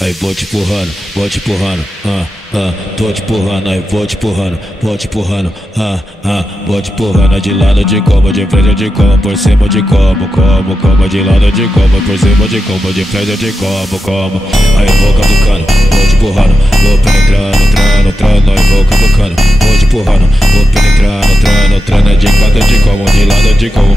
Aí vou te empurrando, vou te empurrando, ah, ah, tô te empurrando, aí vou te empurrando, vou te empurrando, ah, ah, vou te empurrando de lado de como, de frente de como, por cima de como, como, como, de lado de como, por cima de como, de frente de como, como. Aí vou catucando, vou te empurrando, vou penetrando, trando, trando, aí vou catucando, vou te empurrando, vou penetrando, trando, trando, de quatro de como, de lado de como,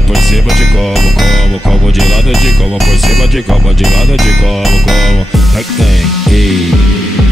por cima de como, como, como, de lado de como, por cima de como, de lado de como, como. Aí tem, ei.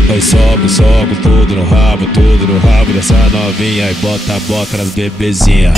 Aí sobe, sobe tudo no rabo, tudo no rabo dessa novinha. Aí bota, bota nas bebezinha.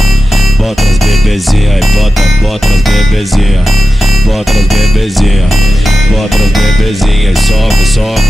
Bota nas bebezinha, aí bota, bota nas bebezinha. Bota nas bebezinha. Bota nas bebezinha. Aí sobe, sobe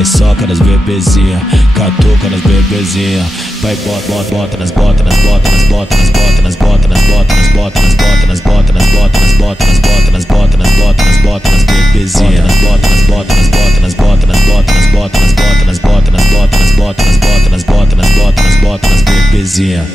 Vai soca nas bebezinha. Catuca nas bebezinha. Vai bota, bota, bota nas bota, nas bota, nas bota, nas bota, nas bota, nas bota, nas bota, nas bota, nas bota, nas bota, nas bota, nas bota, nas bota, nas bota, nas bota, nas bebezinha. Nas bota, nas bota, nas bota, nas bota, nas bota, nas bota, nas bota, nas bota, nas bota, nas bota, nas bota, nas bota, nas bota, nas bota, nas bebezinha.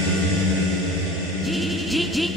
DJ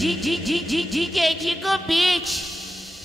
Digo Beat,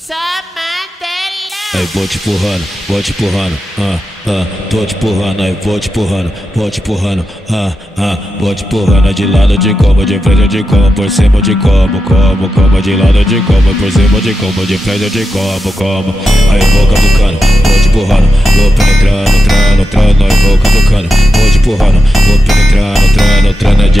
Samadela. Aí vou te empurrando, vou te empurrando, ah, ah, tô te empurrando, aí vou te empurrando, vou te empurrando, ah, ah, vou te empurrando de lado de como, de frente de como, por cima de como, como, como, de lado de como, por cima de como, de frente de como, como. Aí vou catucando, vou te empurrando, vou penetrando, trando, trando, aí vou catucando, vou te empurrando, vou penetrando, trando, trando, de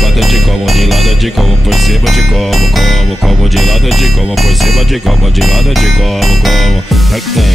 quatro de como, de lado de como, por cima de como, como, como, de lado de como, por cima de como, de lado de como, como. Tem, ei.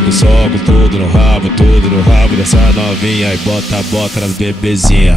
Sobe, sobe tudo no rabo, tudo no rabo dessa novinha. Aí bota, bota nas bebezinha.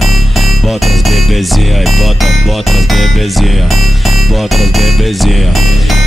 Bota nas bebezinha, aí bota, bota nas bebezinha. Bota nas bebezinha.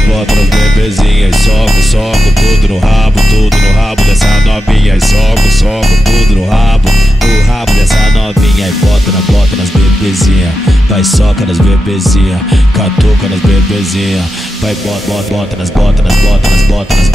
Bota nas bebezinha. Aí sobe, sobe tudo no rabo, tudo no rabo dessa novinha. Aí sobe, sobe tudo no rabo, no rabo dessa novinha. Aí bota na bota nas bebezinha. Vai soca nas bebezinha. Catuca nas bebezinha. Vai bota, bota, bota, nas bota, nas bota, nas bota, nas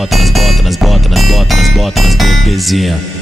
nas botas, botas, botas, botas, botas, bebezinha.